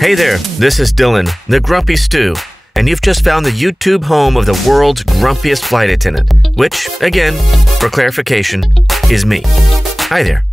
Hey there, this is Dylan, the Grumpy Stew, and you've just found the YouTube home of the world's grumpiest flight attendant, which, again, for clarification, is me. Hi there.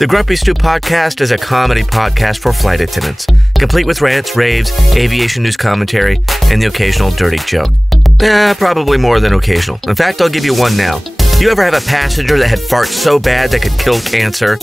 The Grumpy Stew podcast is a comedy podcast for flight attendants, complete with rants, raves, aviation news commentary, and the occasional dirty joke. Eh, probably more than occasional. In fact, I'll give you one now. Do you ever have a passenger that had farts so bad that could kill cancer?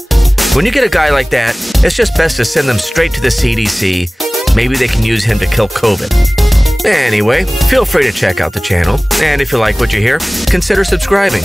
When you get a guy like that, it's just best to send them straight to the CDC. Maybe they can use him to kill COVID. Anyway, feel free to check out the channel, and if you like what you hear, consider subscribing.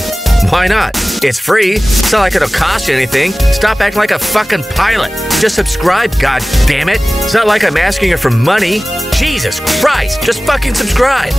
Why not? It's free. It's not like it'll cost you anything. Stop acting like a fucking pilot. Just subscribe, god damn it. It's not like I'm asking you for money. Jesus Christ, just fucking subscribe.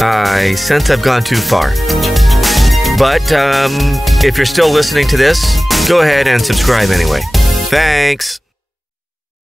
I sense I've gone too far. But um, if you're still listening to this, go ahead and subscribe anyway. Thanks.